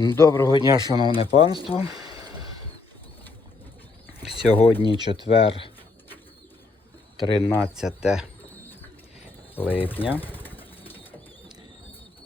Доброго дня, шановне панство. Сьогодні четвер, 13 липня.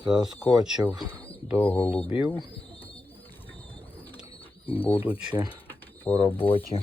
Заскочив до голубів, будучи по роботі.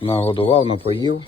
Нагодував, напоїв.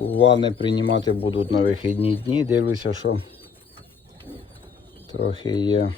Ванни приймати будуть на вихідні дні. Дивлюся, що трохи є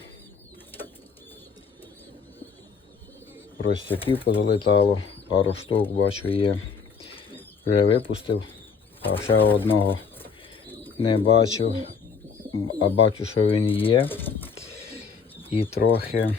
простяків позалетало, пару штук бачу є. Вже випустив, а ще одного не бачив, а бачу, що він є. І трохи,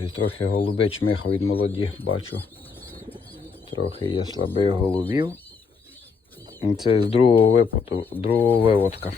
і трохи голуби чмиха від молоді бачу. Трохи є слабих голубів. Це з другого випадку, другого виводка.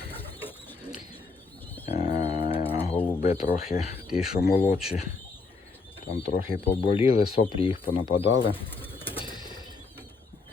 Е, голуби трохи, ті, що молодші, там трохи поболіли, соплі їх понападали.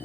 Е,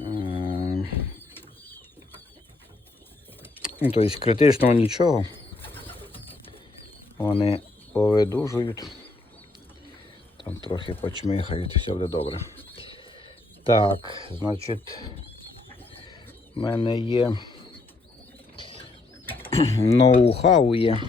ну, тобто критичного нічого. Вони повидужують, там трохи почмихають, все буде добре. Так, значить. У мене є ноу-хау є.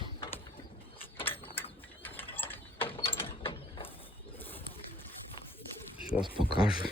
Зараз покажу.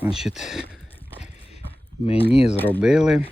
Значить, мені зробили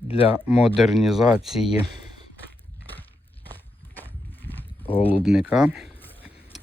для модернізації голубника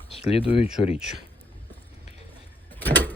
слідуючу річ.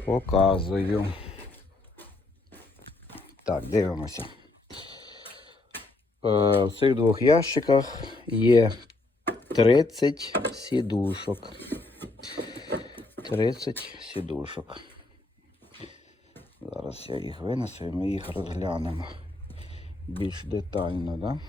Показую. Дивимося. Е, В цих двох ящиках є 30 сідушок. 30 сідушок. Зараз я їх винесу і ми їх розглянемо більш детально, да?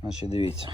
Значить, дивіться.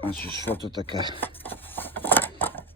Значить, що тут таке?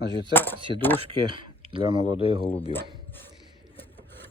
Значить, це сідушки для молодих голубів.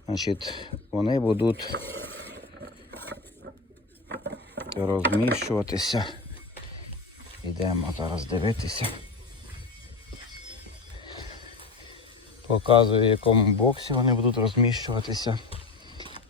Значить, вони будуть розміщуватися. Йдемо зараз дивитися. Показую, в якому боксі вони будуть розміщуватися.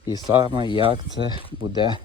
І саме як це буде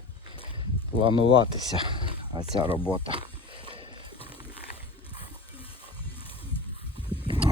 плануватися ця робота.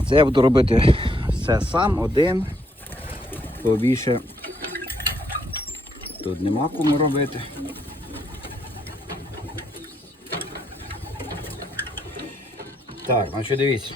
Це я буду робити все сам, один, бо більше тут нема кому робити. Так, значить дивіться.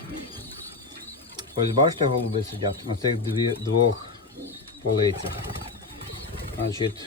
Ось бачите, голуби сидять на цих дві, двох полицях. Значить,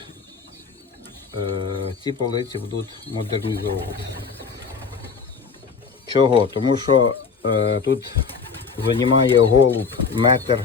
е, ці полиці будуть модернізовуватися. Чого? Тому що е, тут займає голуб метр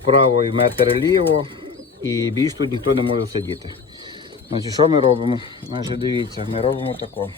вправо і метр ліво, і більш тут ніхто не може сидіти. Значить, що ми робимо? Значить, дивіться, ми робимо тако.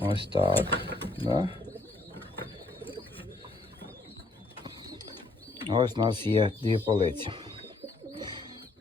Ось так. Да? Ось у нас є дві полиці.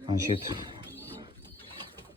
Значить,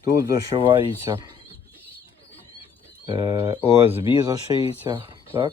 тут зашивається ОСБ зашиється, так?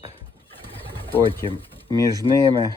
Потім між ними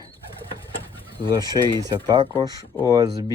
зашиється також ОСБ.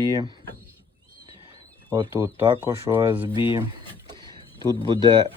Отут також ОСБ. Тут буде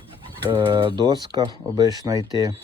е, доска обична йти.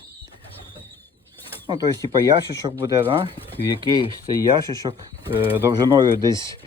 Ну, тобто, типа ящичок буде, да? в який цей ящичок е, довжиною десь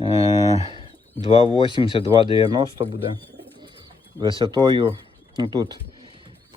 е, 2,80-2,90 буде. Висотою, ну тут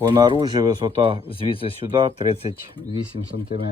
по наружі висота звідси сюди 38 см.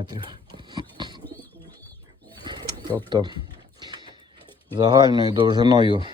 Тобто загальною довжиною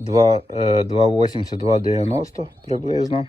2,80-2,90 приблизно.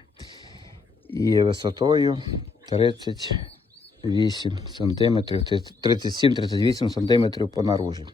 І висотою 38 см, 37-38 см по наружі.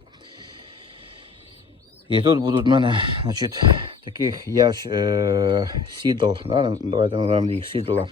І тут будуть в мене значить, Таких яш, е, сідл, да? давайте називаємо їх сідла.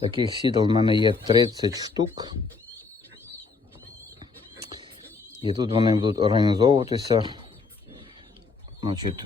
Таких сідл в мене є 30 штук. І тут вони будуть організовуватися. Значить,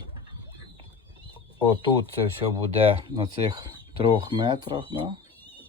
отут це все буде на цих трьох метрах, да?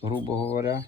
грубо говоря.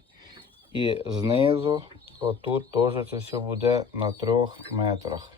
І знизу, отут теж це все буде на трьох метрах.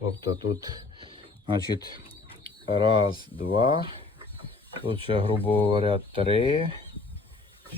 Тобто тут, значить, раз, два. Тут ще, грубо говоря, три,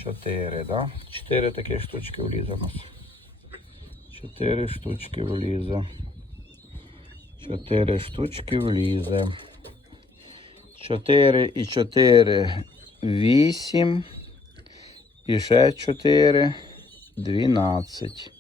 чотири, да? Чотири такі штучки влізе у нас. Чотири штучки влізе. Чотири штучки влізе. Чотири і чотири, вісім. І ще чотири, дванадцять.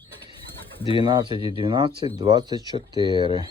12 і 12, 24.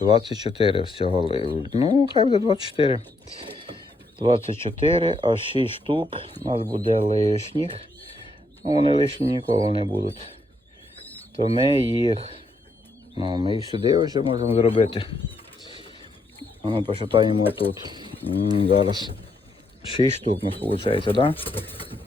24 всього Ну, хай буде 24. 24, а 6 штук у нас буде лишніх. Ну, вони лишні ніколи не будуть. То ми їх. Ну, ми їх сюди ось можемо зробити. А ну, посчитаємо тут. Зараз 6 штук у нас виходить, так? Да?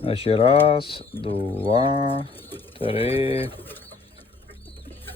Значить, раз, два, три.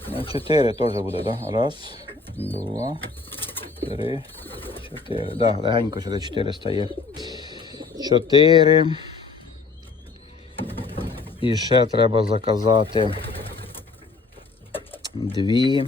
Ну, чотири теж буде, так? Да? Раз, два, три, чотири. Так, да, легенько сюди чотири стає. Чотири. І ще треба заказати дві,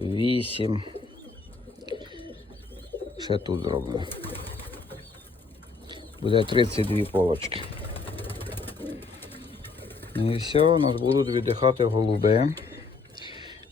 вісім. Ще тут зроблю. Буде 32 полочки. І все, у нас будуть віддихати голуби.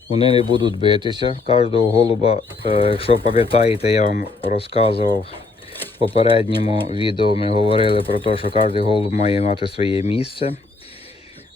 Вони не будуть битися. Кожного голуба, е, якщо пам'ятаєте, я вам розказував в попередньому відео. Ми говорили про те, що кожен голуб має мати своє місце.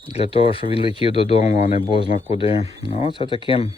Для того, щоб він летів додому, а не бозна куди. Ну, це таким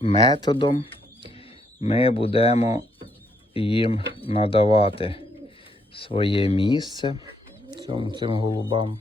методом ми будемо їм надавати своє місце цьому, цим голубам.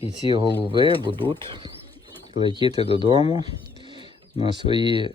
І ці голуби будуть летіти додому на свої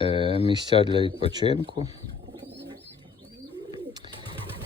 е, місця для відпочинку.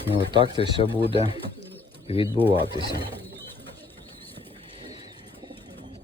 І отак це все буде відбуватися.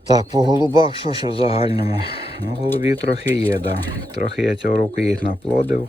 Так, по голубах що ще в загальному? Ну, голубів трохи є, да. Трохи я цього року їх наплодив.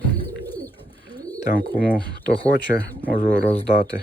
Там кому хто хоче, можу роздати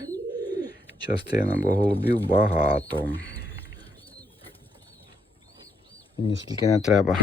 частину, бо голубів багато. Мені не треба.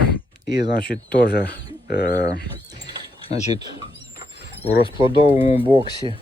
І, значить, теж е, значить, у розплодовому боксі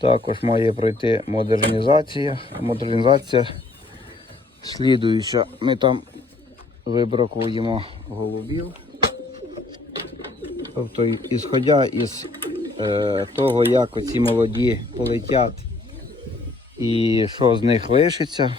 також має пройти модернізація. Модернізація слідуюча. Ми там вибракуємо голубів. Тобто, ісходя із е, того, як оці молоді полетять і що з них лишиться,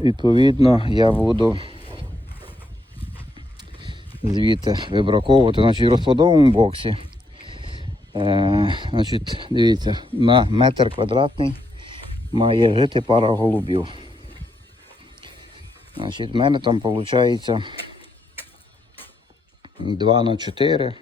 відповідно я буду звідти вибраковувати. Значить, в розкладовому боксі. Е, значить, дивіться, на метр квадратний має жити пара голубів. Значить, в мене там виходить 2 на 4.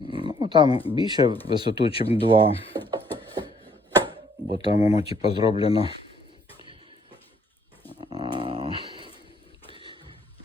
Ну, там більше висоту, ніж 2. Бо там воно типу зроблено.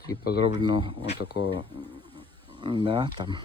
Типу зроблено отакого. Да, там.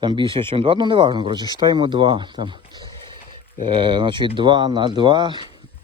Там більше, ніж 2. Ну не важливо, коротше, читаємо 2. Там. Е, значить 2 на 2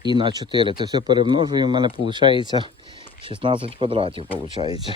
і на 4. Це все перемножуємо, в мене виходить 16 квадратів. Виходить.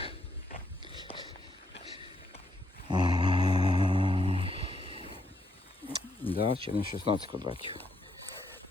Да, чи не 16 квадратів.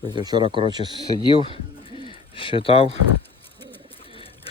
Я вчора, коротше, сидів, считав,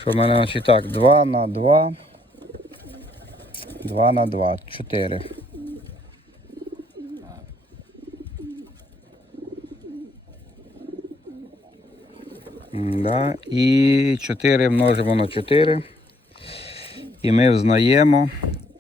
що в мене значить так, 2 на 2, 2 на 2, 4. Да. І 4 множимо на 4. І ми взнаємо,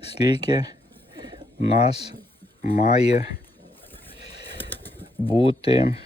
скільки у нас має бути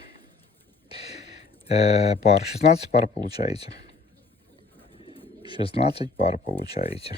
е, пар. 16 пар виходить. 16 пар виходить.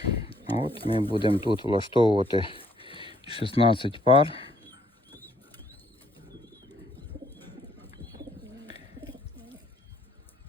От ми будемо тут влаштовувати 16 пар.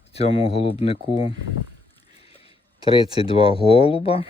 В цьому голубнику 32 голуба.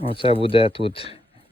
Оце буде тут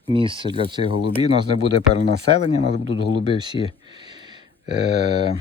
місце для цих голубів. У нас не буде перенаселення, у нас будуть голуби всі е,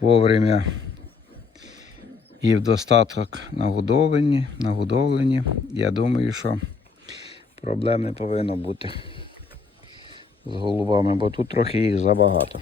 вовремя і в достаток нагодовлені, нагодовлені. Я думаю, що проблем не повинно бути з голубами, бо тут трохи їх забагато.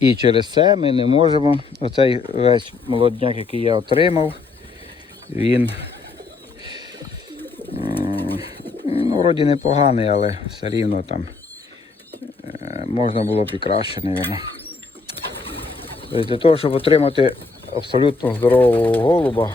І через це ми не можемо, оцей весь молодняк, який я отримав, він ну, вроді непоганий, але все рівно там е, можна було б і краще, мабуть. Тобто для того, щоб отримати абсолютно здорового голуба,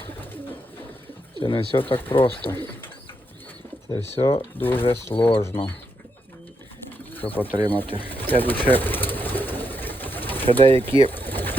це не все так просто. Це все дуже сложно, щоб отримати. Це тут ще, ще деякі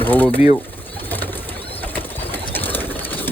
голубів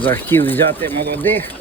захотів взяти молодих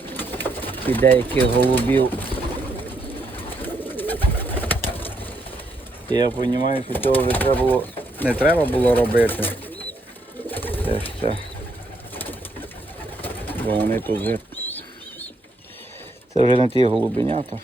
і деяких голубів. Я розумію, що цього вже треба було, не треба було робити. Це ж це. Бо вони тут вже. Це вже не ті голубенята.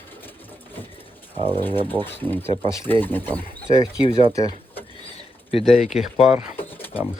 Але вже Бог з ним, це останні там. Це я хотів взяти від деяких пар. Там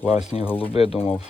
класні голуби, думав.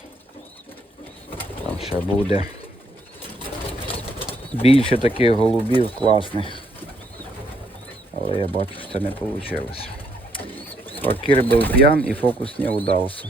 Там ще буде більше таких голубів класних. Але я бачу, що це не вийшло. Факир був п'ян і фокус не удався.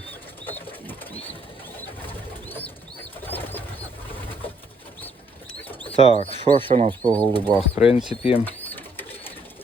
Так, що ще у нас по голубах? В принципі,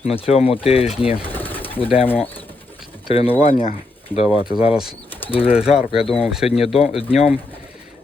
на цьому тижні будемо тренування давати. Зараз дуже жарко. Я думав, сьогодні днем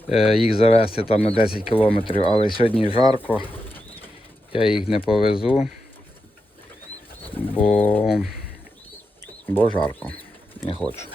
е, їх завести там на 10 кілометрів, але сьогодні жарко. Я їх не повезу, бо, бо жарко. Не хочу.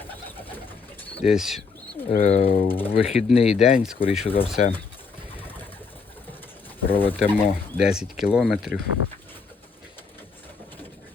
Десь е, в вихідний день, скоріше за все, пролетимо 10 кілометрів.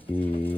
І,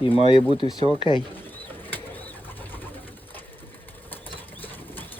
і має бути все окей.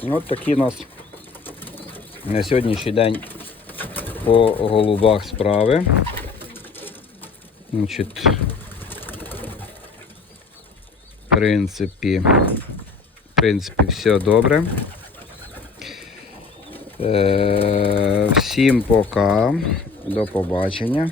От такі у нас на сьогоднішній день по голубах справи. Значить, в принципі, в принципі, все добре. Е, всім пока. До побачення.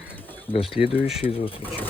До слідуючої зустрічі.